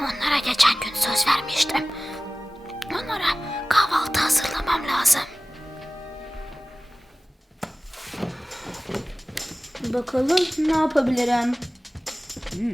Onlara geçen gün söz vermiştim. Onlara kahvaltı hazırlamam lazım. Bakalım ne yapabilirim? Hmm.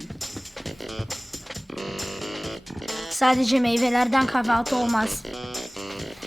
Sadece meyvelerden kahvaltı olmaz.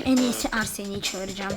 En iyisi Arseni'yi çağıracağım.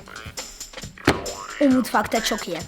O mutfakta çok iyi.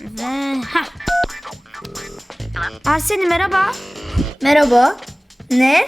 Ve ha. Arseni merhaba. Merhaba. Ne?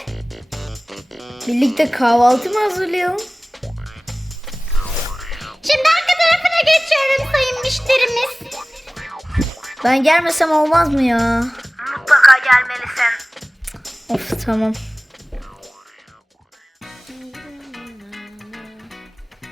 Birlikte kahvaltı mı hazırlayalım? Şimdi arka tarafına geçiyorum sayın müşterimiz. Ben gelmesem olmaz mı ya? Mutlaka gelmelisin. Of tamam.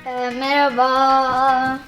Ee, merhaba.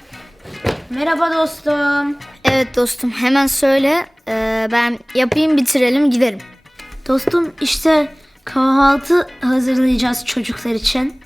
Merhaba dostum. Evet dostum hemen söyle. Ee, ben yapayım bitirelim giderim. Dostum işte kahvaltı hazırlayacağız çocuklar için.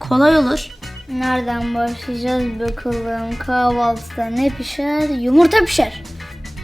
Kolay olur. Nereden başlayacağız bakalım. Kahvaltıda ne pişer? Yumurta pişer.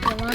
Tamam.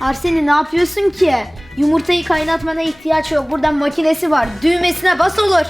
Arseni ne yapıyorsun ki? Yumurtayı kaynatmana ihtiyaç yok. Burada makinesi var. Düğmesine bas olur.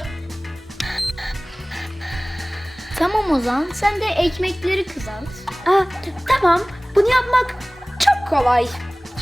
Tamam o zaman sen de ekmekleri kızart. Aa, tamam. Bunu yapmak çok kolay.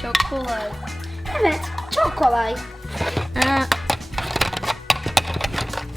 Çok kolay. Evet, çok kolay. Aa,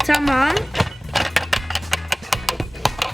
tamam.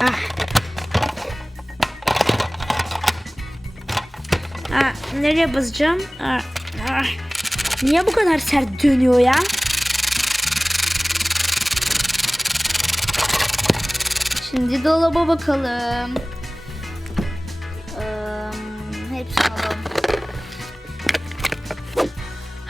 Ah. Aa, nereye basacağım? Aa, ah. Niye bu kadar sert dönüyor ya? Şimdi dolaba bakalım. Ee,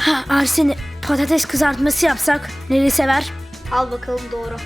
Ha, Arsene patates kızartması yapsak nereye sever? Al bakalım doğru.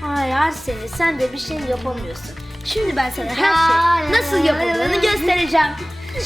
Hayır Arsene sen de bir şey yapamıyorsun. Şimdi ben sana her şey nasıl ya, yapıldığını ya. göstereceğim.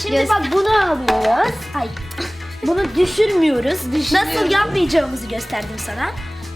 Şimdi bak bunu alıyoruz. Ay. Bunu düşürmüyoruz. Nasıl yapmayacağımızı gösterdim sana.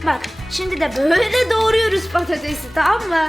Bak şimdi de böyle doğruyoruz patatesi tamam mı?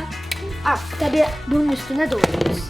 Al tabii bunun üstüne doğruyoruz.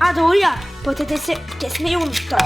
Aa doğru ya patatesi kesmeyi unuttum.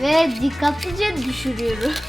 Ve dikkatlice düşürüyoruz.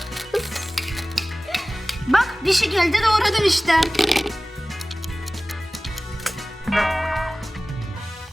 Bak bir şekilde doğradım işte.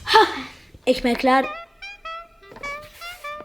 Hah, ekmekler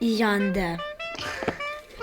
yandı.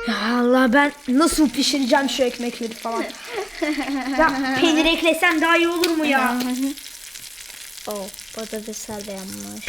Ya Allah ben nasıl pişireceğim şu ekmekleri falan. ya peynir eklesem daha iyi olur mu ya? oh patatesler de yanmış.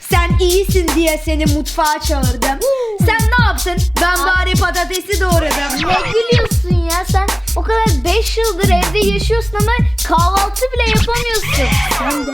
Sen iyisin diye seni mutfağa çağırdım. Sen ne yaptın? Ben bari patatesi doğradım. Ne gülüyorsun ya sen o kadar 5 yıldır evde yaşıyorsun ama kahvaltı bile yapamıyorsun. Sen de.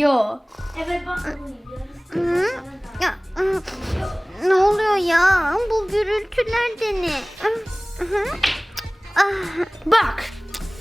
Yo. Evet bak. Ne oluyor ya? Bu gürültüler de ne? Bak.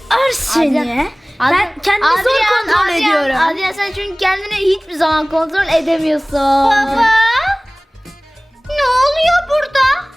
Arsene. Ben kendimi zor kontrol ediyorum. Adrian sen çünkü kendini hiçbir zaman kontrol edemiyorsun. Baba? Ne oluyor burada?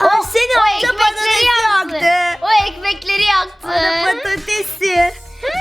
Arsene o amca patatesi yaktı. yaktı. O ekmekleri yaktı. Patatesi.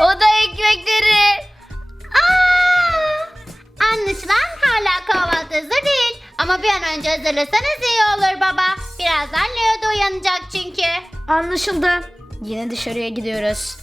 o da ekmekleri. Aa! Anlaşılan hala kahvaltı hazır değil. Ama bir an önce hazırlasanız iyi olur baba. Birazdan Leo da uyanacak çünkü. Anlaşıldı. Yine dışarıya gidiyoruz.